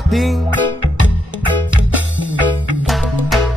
ating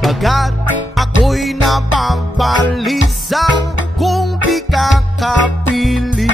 Pagkat ako'y napabalisa Kung di ka kapili.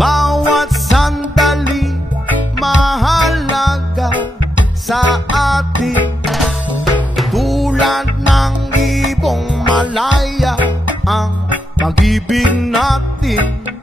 Bawat sandali mahalaga sa atin. Tulad ng ibong malaya ang pag-ibig natin.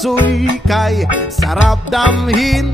Puso'y kay sarap damhin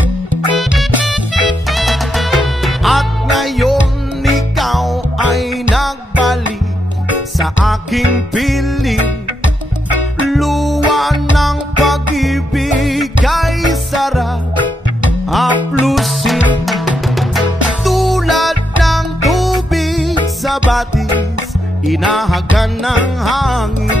batis Inahagan ng hangin.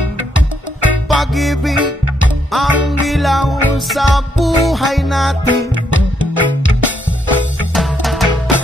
Pag-ibig ang dilaw sa buhay natin.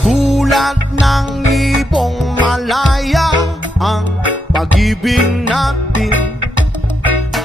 Tulad ng ibong malaya ang pag-ibig natin.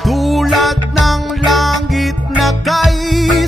Tulad ng langit na kay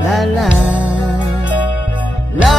la la. La,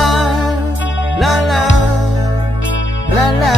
la la, la la.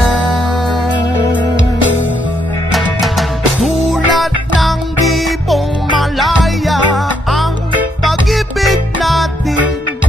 Tulad ng dipong malaya ang pag-ibig natin.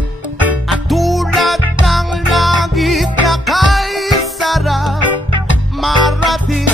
At tulad ng langit na sarap marating.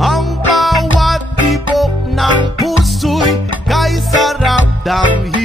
Ang bawat tibok ng puso'y kay sarap damhin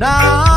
natin